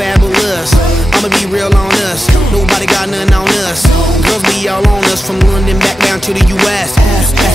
fabulous. I'ma be real on us. Nobody got nothing on us. Girls be all on us from London back down to the US.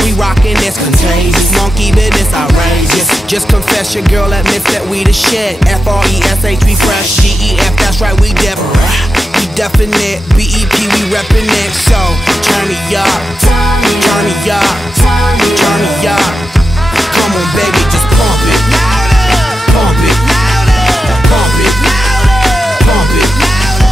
We rockin' that's contagious. Monkey business outrageous. Just confess your girl admits that we the shit. F R E S H we fresh. G E F that's right we def. We definite. B E P we reppin' it. So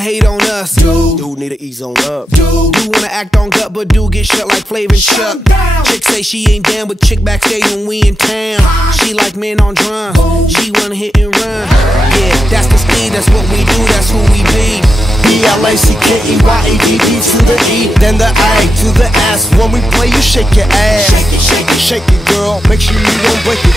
wanna hate on us. Dude, dude need to ease on up. Do wanna act on gut, but do get shut like Flavor and Chuck. Chick say she ain't down, but chick backstage when we in town. She like men on drums. She wanna hit and run. Yeah, that's the speed, that's what we do, that's who we be. B L A C K E Y E D D to the E, then the A to the S. When we play, you shake your ass. Shake it, shake it, Shake it, girl. Make sure you don't break it,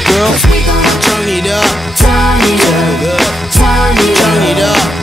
girl. Cause we gon' Turn it up, turn it up, turn it up. turn it up.